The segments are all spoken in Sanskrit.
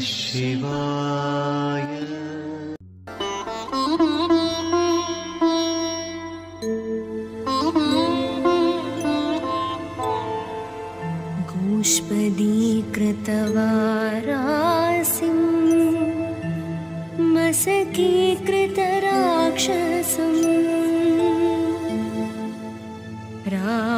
शिवाय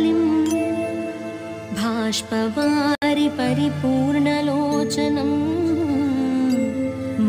कलिं भाष्पवारि परिपूर्णलोचनम्।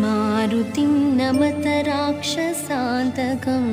मारुतिं नमत राक्षसान्तकम्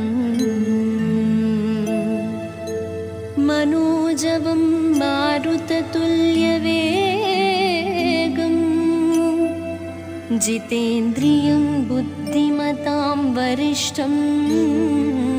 मनोजवं मारुततुल्यवेगम्। जितेन्द्रियं बुद्धिमतां वरिष्ठम्।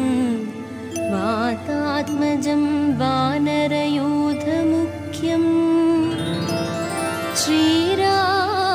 आत्मजं वानरयोधमुख्यं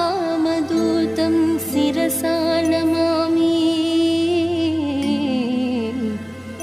श्रीरामदूतं शिरसा नमामि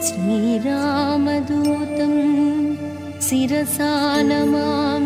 श्रीरामदूतं शिरसा नमामि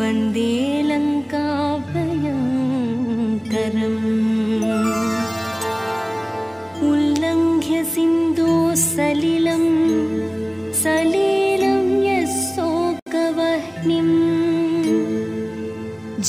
वन्दे लङ्काभयङ्करम् उल्लङ्घ्य सिन्धुसलिलं सलिलं य सोकवह्निं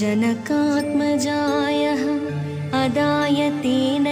जनकात्मजायः अदाय तेन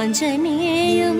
ആഞ്ജനേയം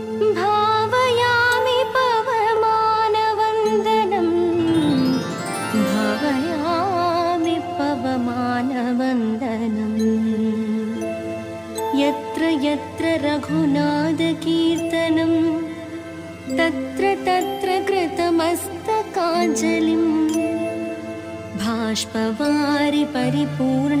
बाष्पवारि परिपूर्णलोचनम्।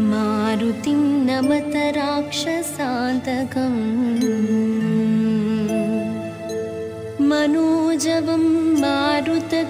मारुतिं नमत राक्षसान्तकम् मनोजवं मारुततुल्यवेगम्।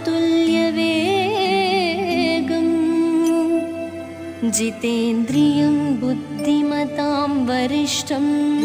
जितेन्द्रियं बुद्धिमतां वरिष्ठम्।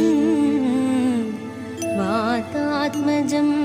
वातात्मजं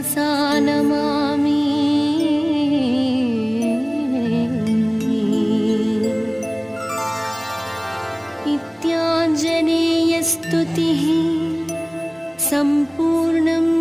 नमामि इत्याञ्जनेयस्तुतिः सम्पूर्णम्।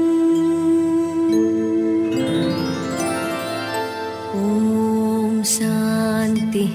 ॐ शान्ति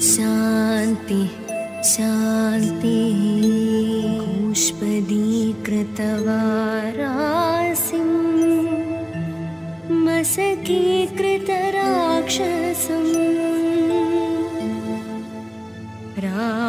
शान्ति शान्तिः। पुष्पदीकृतवारासिम्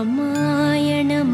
रामायणमहामाला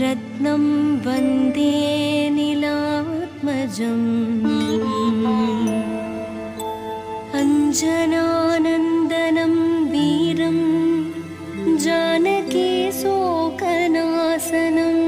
रत्नं वन्दे नीलात्मजम्। अञ्जनानन्दनं वीरं जानकी शोकनाशनं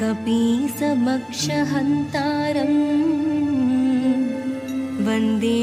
कपीसमक्षहन्तारम् वन्दे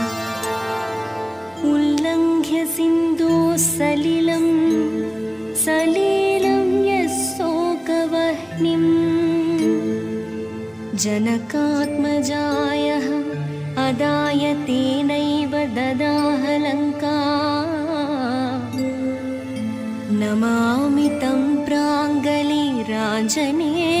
नमामि तं प्राङ्गलिराञ्जनेयम्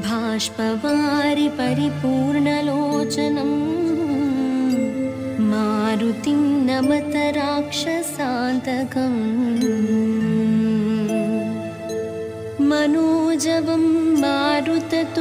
भाष्पवारि परिपूर्णलोचनम्। मारुतिं नमत राक्षसान्तकम् मनोजवं मारुततुल्यवेगम्।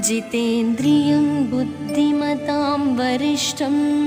जितेन्द्रियं बुद्धिमतां वरिष्ठम्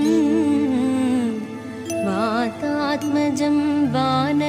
वातात्मजं वानरयूथमुख्यम्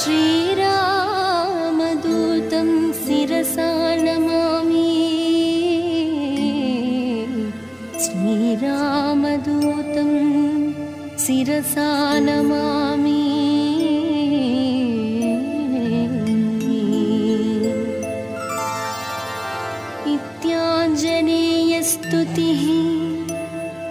श्रीरामदूतं शिरसा नमामि। श्रीरामदूतं शिरसा नमामि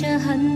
कपीसमक्षहन्तारम्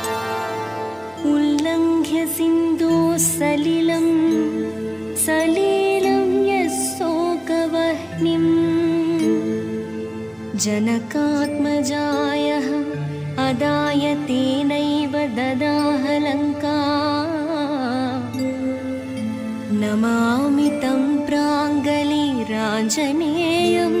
ङ्गली राजनेयम्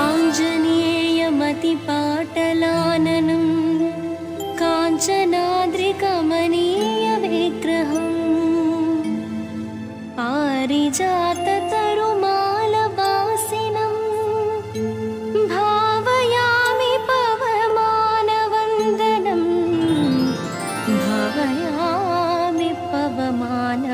आञ्जनेयमतिपाटलाननम्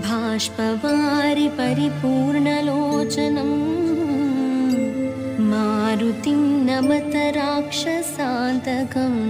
भाष्पवारि परिपूर्णलोचनं मारुतिं नमत राक्षसान्तकम्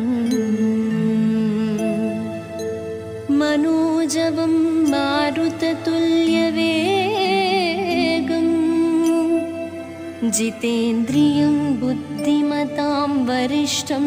मनोजवं मारुततुल्यवेगम्। जितेन्द्रियं बुद्धिमतां वरिष्ठं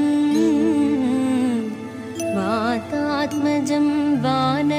आत्मजं वानरयोधमुख्यं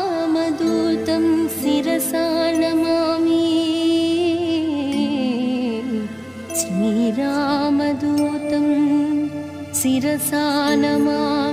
श्रीरामदूतं शिरसा नमामि श्रीरामदूतं शिरसा नमामि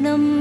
ನಮ್ಮ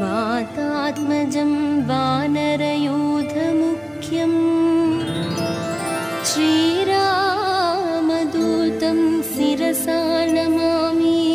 त्मजं वानरयोधमुख्यं श्रीरामदूतं शिरसा नमामि।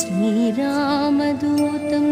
श्रीरामदूतं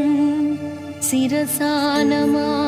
शिरसा नमामि।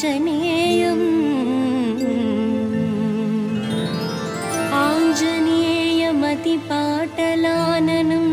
प्राङ्गलिराञ्जनेयम् आञ्जनेयमतिपाटलाननं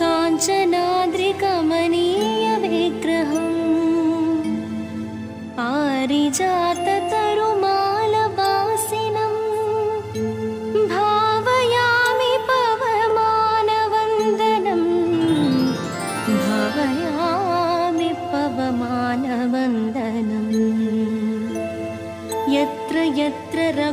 काञ्चनाद्रिकमनीयविग्रहम् पारिजाततरुमालवासिनं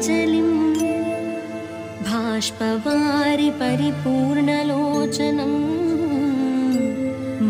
कृतमस्तकाञ्जलिम् भाष्पवारि परिपूर्णलोचनं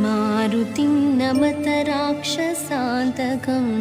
मारुतिं नमत राक्षसान्तकम्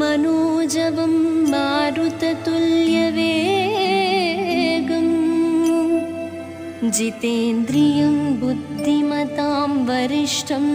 मनोजवं मारुततुल्यवेगम्। जितेन्द्रियं बुद्धिमतां वरिष्ठम्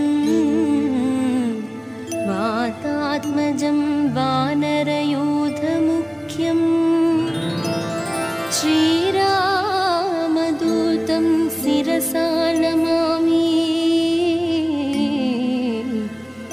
श्रीरामदूतं शिरसा नमामि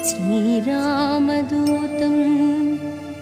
श्रीरामदूतं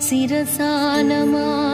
शिरसा नमामि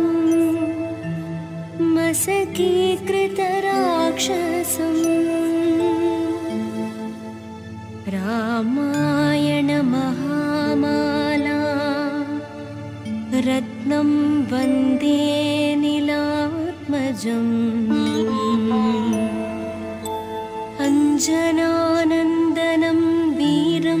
अञ्जनानन्दनं वीरं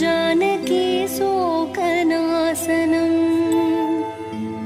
जानकी शोकनाशनं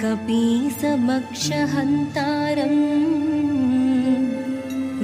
कपीसमक्षहन्तारम्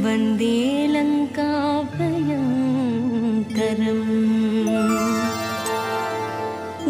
वन्दे लङ्काभयङ्करम्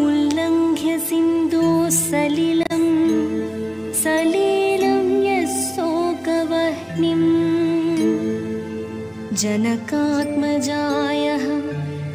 उल्लङ्घ्य सिन्धोः जनकात्मजायः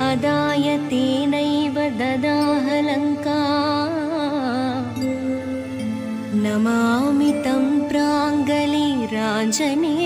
अदाय तेनैव ददाह लङ्का नमामि तं प्राङ्गलिराञ्जनेयम्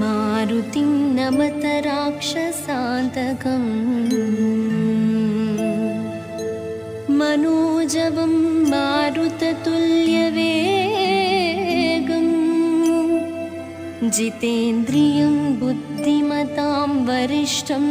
मारुतिं नमतराक्षसाधकम् मनोजवं मारुततुल्यवेगं जितेन्द्रियं बुद्धिमतां वरिष्ठं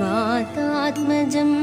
वातात्मजम्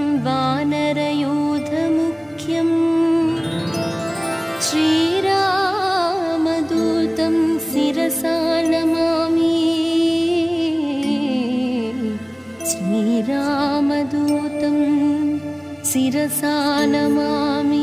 शिरसा नमामि।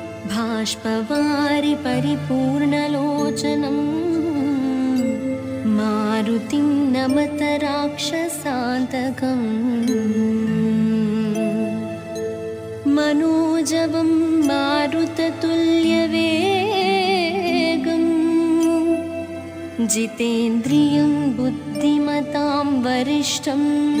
जितेन्द्रियं बुद्धिमतां वरिष्ठम्।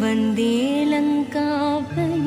वन्दे लङ्काभयङ्करम्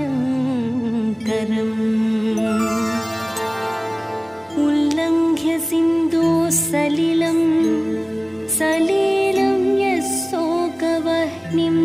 उल्लङ्घ्य सिन्धुसलिलं सलिलं यः शोकवह्निं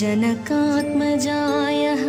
जनकात्मजायः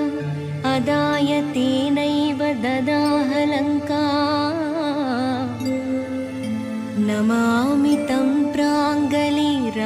अदाय तेनैव ददाह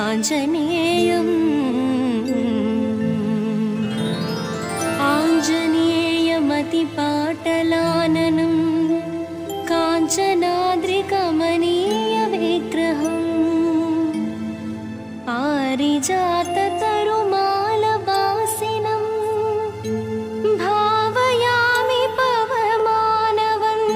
आञ्जनेयमतिपाटलाननं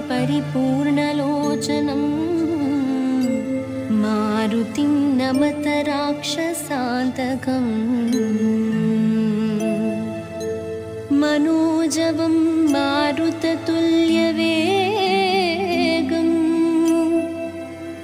परिपूर्णलोचनम्। मारुतिं नमत राक्षसान्तकम्। मनोजवं मारुततुल्यवेगम्।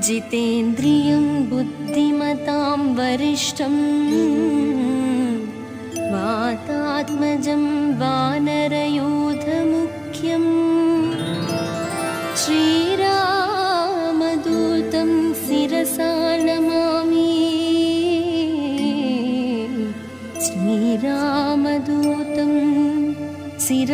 जितेन्द्रियं बुद्धिमतां वरिष्ठम्। वातात्मजं वानरयूथमुख्यम्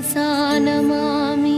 नमामि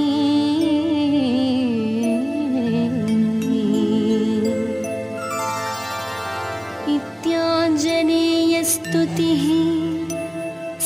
इत्याञ्जनेयस्तुतिः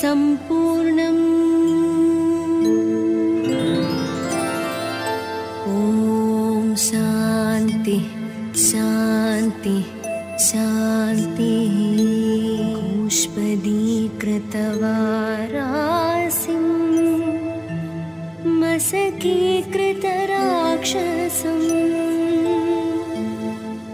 सम्पूर्णम्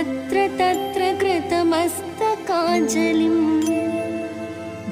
तत्र तत्र कृतमस्तकाञ्जलिम्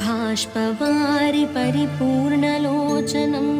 भाष्पवारि परिपूर्णलोचनम्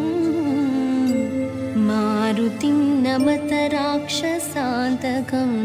मारुतिं नमत राक्षसान्तकम्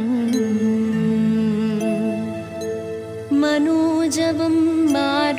मनोजवं मारुततुल्यवेगम्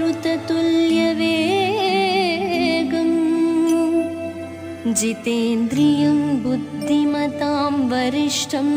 जितेन्द्रियं बुद्धिमतां वरिष्ठम्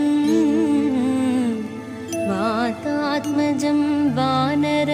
वातात्मजं वानरयूथमुख्यम्।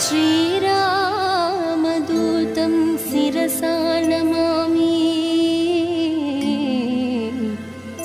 श्रीरामदूतं शिरसा नमामि।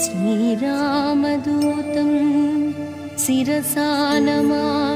श्रीरामदूतं शिरसा नमामि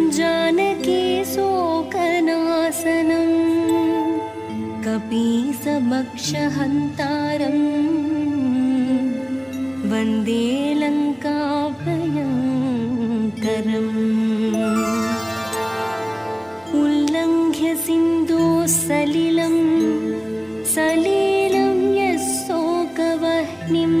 सलीलं यः शोकवह्निम्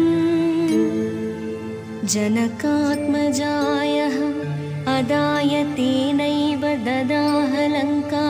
जनकात्मजायः अदाय तेनैव ददाह लङ्का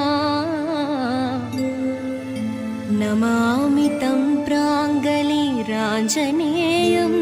नमामि तं प्राङ्गलिराञ्जनेयम्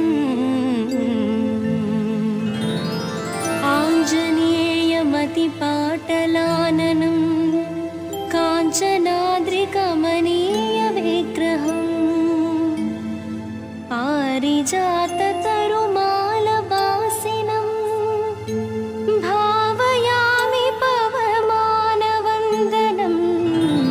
आञ्जनेयमतिपाटलाननं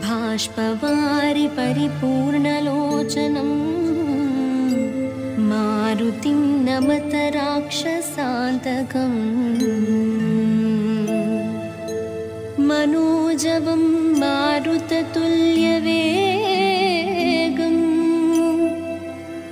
भाष्पवारि परिपूर्णलोचनम् मारुतिं नमत राक्षसान्तकम् मनोजवं मारुततुल्यवेगम्।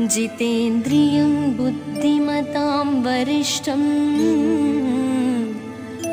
जितेन्द्रियं बुद्धिमतां वरिष्ठम्।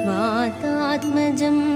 वातात्मजं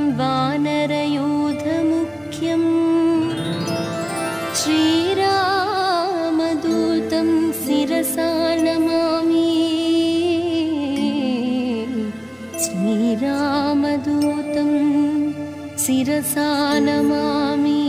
शिरसा नमामि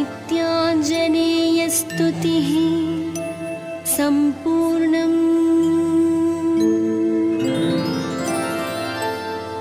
इत्याञ्जनेयस्तुतिः सम्पूर्णम्।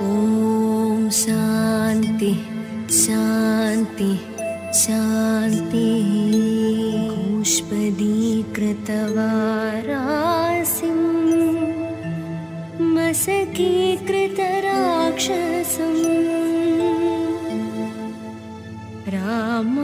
ॐ शान्ति शान्ति शान्तिः। पुष्पदीकृतवारासिं रामायणमहामाला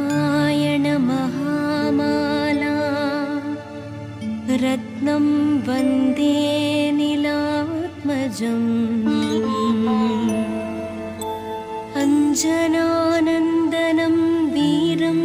रत्नं वन्दे नीलात्मजम्। अञ्जनानन्दनं वीरं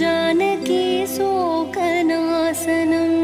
जानकी शोकनाशनम्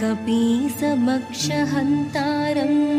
कपीसमक्षहन्तारम्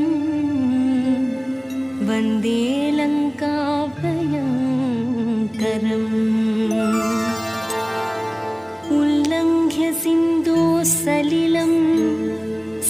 वन्दे लङ्काभयङ्करम्। उल्लङ्घ्य सिन्धो सलिलं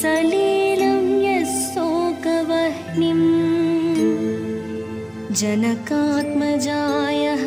सलीलं यः शोकवह्निम् जनकात्मजायः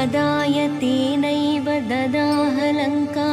अदाय तेनैव ददाह लङ्का।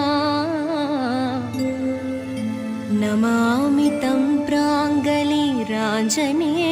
नमामि तं प्राङ्गलिराञ्जनेयम्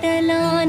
आञ्जनेयमतिपाटलाननं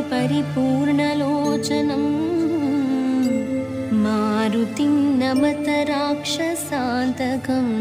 परिपूर्णलोचनम्। मारुतिं नमत राक्षसान्तकम्।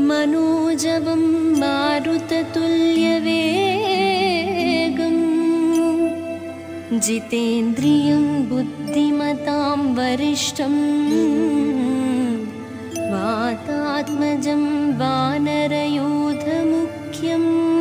मनोजवं मारुततुल्यवेगम्। जितेन्द्रियं बुद्धिमतां वरिष्ठम्। वातात्मजं वानरयूथमुख्यम्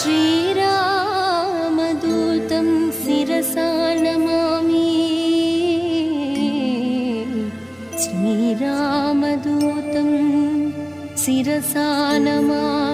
श्रीरामदूतं शिरसा नमामि। श्रीरामदूतं शिरसा नमामि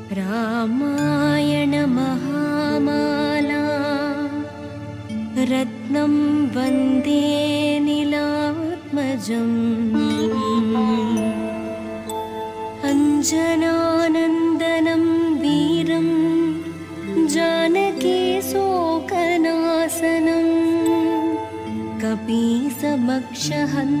कपीसमक्षहन्तारम्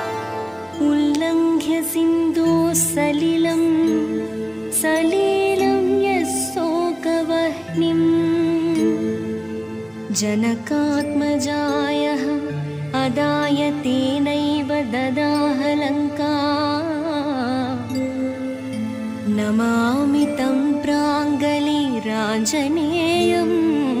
नमामि तं प्राङ्गलिराञ्जनेयम्। आञ्जनेयमतिपाटलाननं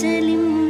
कृतमस्तकाञ्जलिम्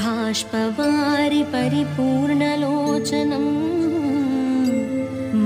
भाष्पवारि परिपूर्णलोचनम्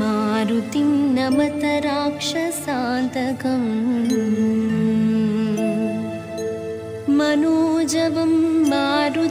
मारुतिं नमत राक्षसान्तकम् मनोजवं मारुततुल्यवेगम्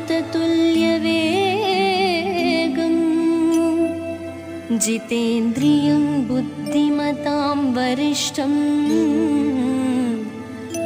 जितेन्द्रियं बुद्धिमतां वरिष्ठम्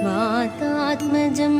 वातात्मजं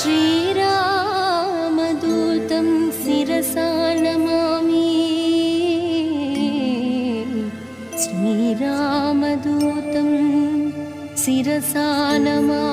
श्रीरामदूतं शिरसा नमामि। श्रीरामदूतं शिरसा नमामि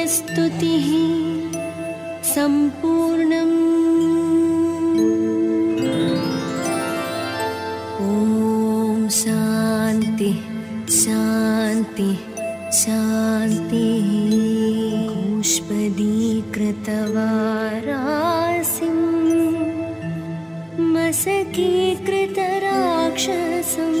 मसकीकृतराक्षसम्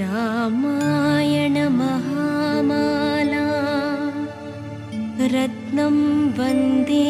रामायणमहामाला रत्नं वन्दे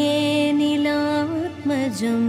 नीलात्मजम्।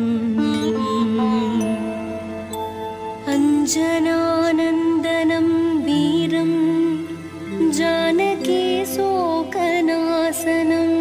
अञ्जनानन्दनं वीरं जानकी शोकनाशनम्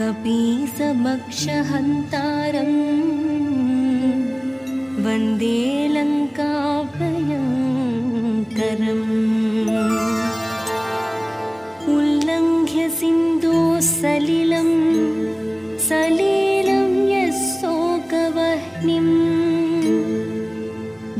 कपीसमक्षहन्तारम्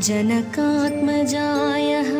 जनकात्मजायः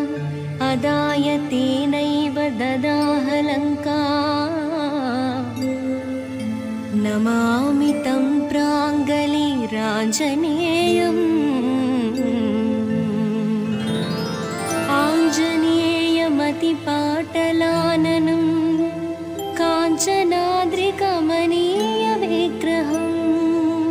अदाय तेनैव ददाह लङ्का नमामि तं प्राङ्गलिराञ्जनेयम् आञ्जनेयमतिपाटलाननं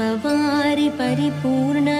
भाष्पवारि परिपूर्णलोचनम्।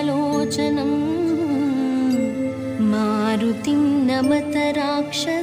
मारुतिं नमत राक्षसान्तकम्।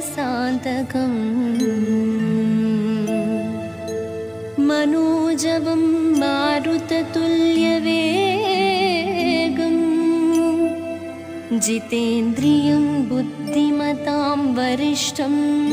मनोजवं मारुततुल्यवेगम्। जितेन्द्रियं बुद्धिमतां वरिष्ठम्।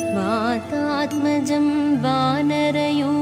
वातात्मजं वानरयूथमुख्यम्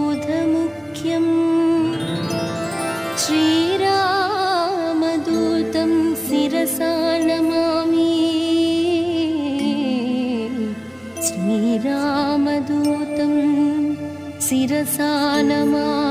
शिरसा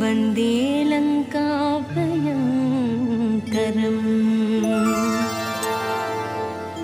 वन्दे लङ्काभयङ्करम्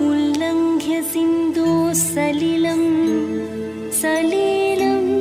उल्लङ्घ्य सिन्धोः सलिलं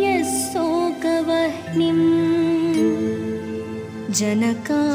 यः शोकवह्निम् जनकात्मजायः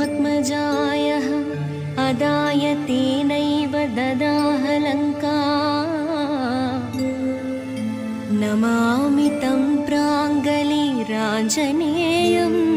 तं प्राङ्गलिराञ्जनेयम्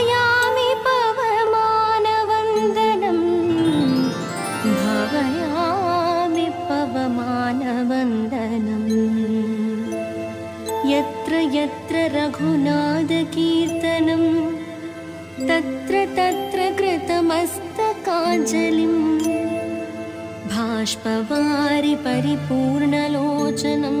भाष्पवारि परिपूर्णलोचनम्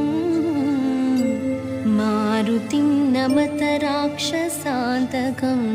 मारुतिं नमत राक्षसान्तकम्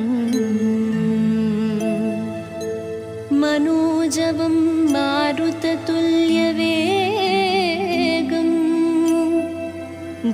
मनोजवं मारुततुल्यवेगम्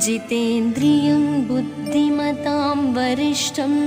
जितेन्द्रियं बुद्धिमतां वरिष्ठम्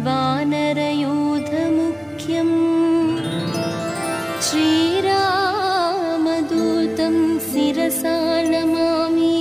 वातात्मजं वानरयूथमुख्यम् श्रीरामदूतं शिरसा नमामि।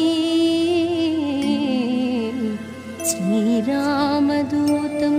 श्रीरामदूतं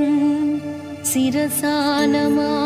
शिरसा नमामि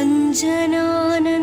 अञ्जनानन्दनं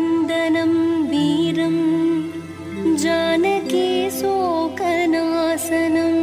शोकनासनं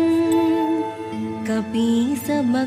कपीसमक्षहन्तारम्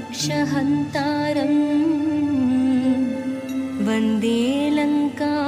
वन्दे लङ्काभयङ्करम्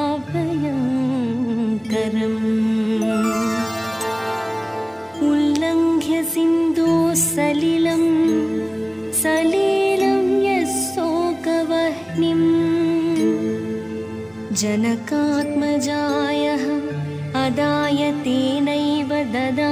उल्लङ्घ्य सिन्धुसलि जनकात्मजायः अदाय तेनैव ददा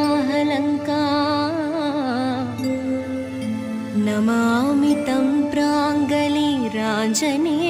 लङ्का नमामितं प्राङ्गली राजने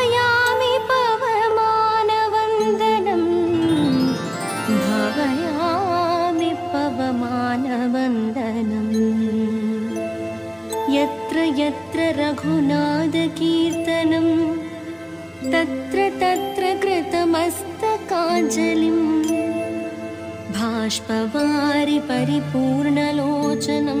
पूर्णलोचनं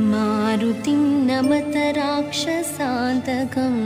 मारुतिं नमत राक्षसान्तकम्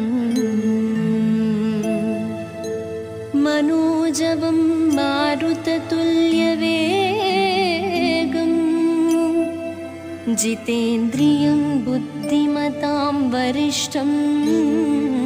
मनोजवं मारुततुल्यवेगम्। जितेन्द्रियं बुद्धिमतां वरिष्ठम्।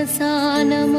रसानम्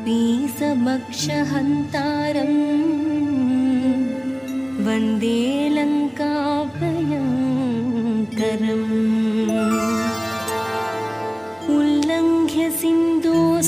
कपीसमक्षहन्तारम् वन्दे लङ्काभयङ्करम्। उल्लङ्घ्य सिन्धोः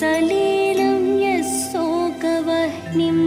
सलिलं यः शोकवह्निम्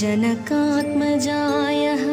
जनकात्मजायः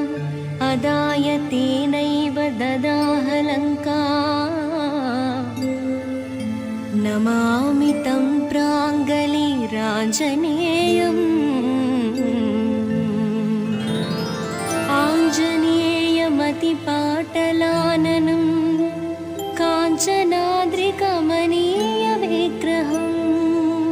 अदाय तेनैव प्राङ्गलिराञ्जनेयम्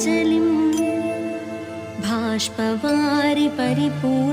कृतमस्तकाञ्जलिम् भाष्पवारि परिपूर्णलोचनम्।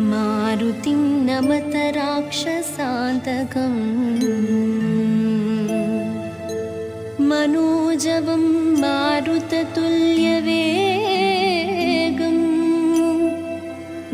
मारुतिं नमत राक्षसान्तकम् मनोजवं मारुततुल्यवेगम्।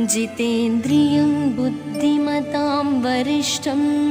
जितेन्द्रियं बुद्धिमतां वरिष्ठम्।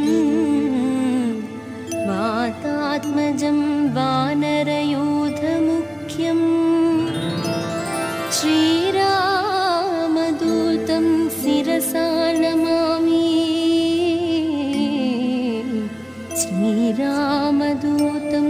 वातात्मजं वानरयूथमुख्यम् श्रीरामदूतं शिरसा नमामि। श्रीरामदूतं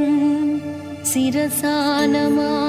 शिरसा नमामि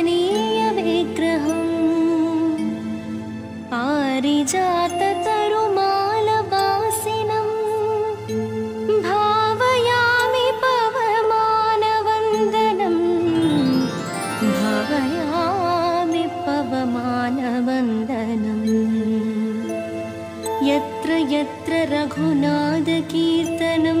रघुनाथकीर्तनं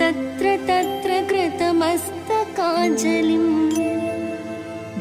तत्र तत्र कृतमस्तकाञ्जलिम्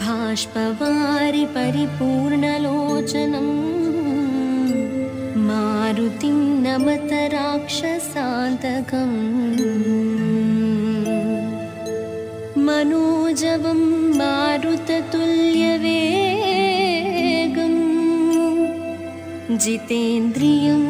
भाष्पवारि परिपूर्णलोचनम् मारुतिं नमत राक्षसान्तकम् मनोजवं मारुततुल्यवेगम् जितेन्द्रियं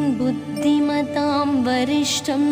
बुद्धिमतां वरिष्ठम्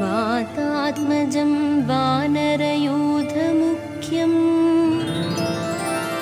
वातात्मजं वानरयूथमुख्यम्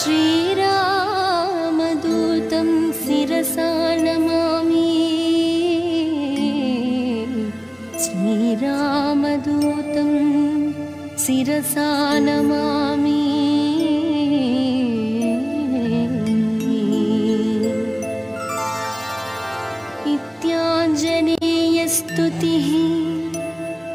श्रीरामदूतं शिरसा नमामि। श्रीरामदूतं शिरसा नमामि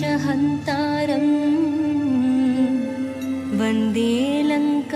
कपीसमक्षहन्तारं वन्दे लङ्काभयङ्करम्।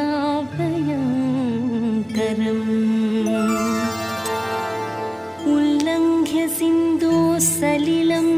उल्लङ्घ्य सिन्धोः सलिलं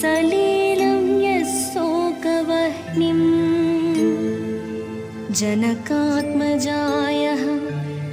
सलीलं यः शोकवह्निम् जनकात्मजायः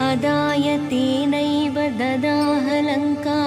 अदाय तेनैव ददाह लङ्का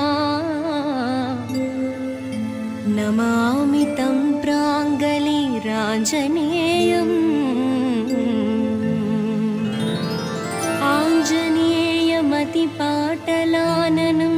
नमामि तं प्राङ्गलिराञ्जनेयम् आञ्जनेयमतिपाटलाननं काञ्चनाद्रिकमनीयविग्रहम्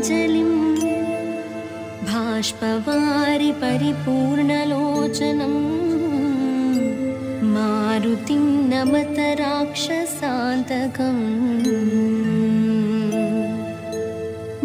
कृतमस्तकाञ्जलिम् भाष्पवारि परिपूर्णलोचनं मारुतिं नमत राक्षसान्तकम्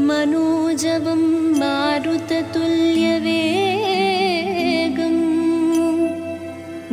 मनोजवं मारुततुल्यवेगम्।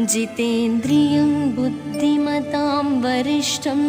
जितेन्द्रियं बुद्धिमतां वरिष्ठम्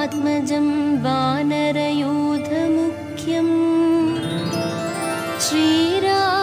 वातात्मजं वानरयूथमुख्यम्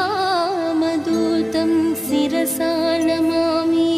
श्रीरामदूतं शिरसा नमामि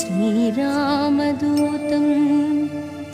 श्रीरामदूतं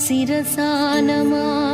शिरसा नमामि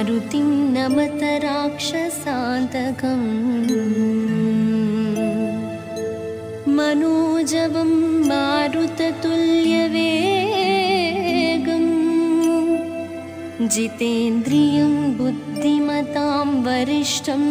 मारुतिं नमत राक्षसान्तकम् मनोजवं मारुततुल्यवेगम्। जितेन्द्रियं बुद्धिमतां वरिष्ठम्।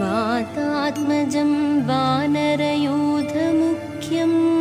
वातात्मजं वानरयूथमुख्यम्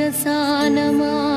शिरसा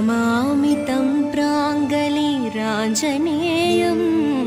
नमामि तं प्राङ्गलिराञ्जनेयम् आञ्जनेयमतिपाटलाननं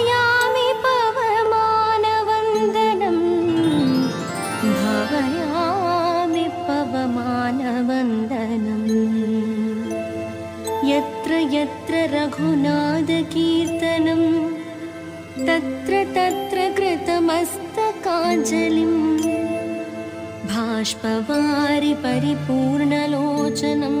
भाष्पवारि परिपूर्णलोचनम्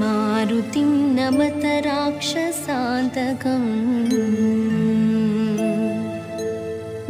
मारुतिं नमत राक्षसान्तकम्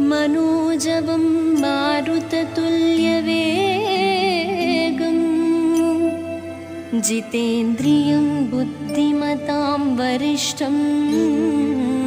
मनोजवं मारुततुल्यवेगम्। जितेन्द्रियं बुद्धिमतां वरिष्ठम्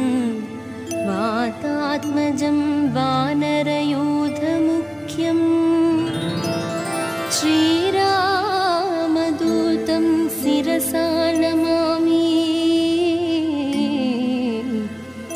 श्रीरामदूतं शिरसा नमामि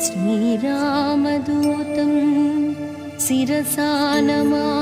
श्रीरामदूतं शिरसा नमामि